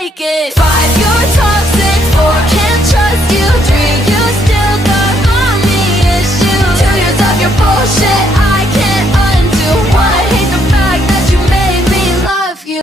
make it.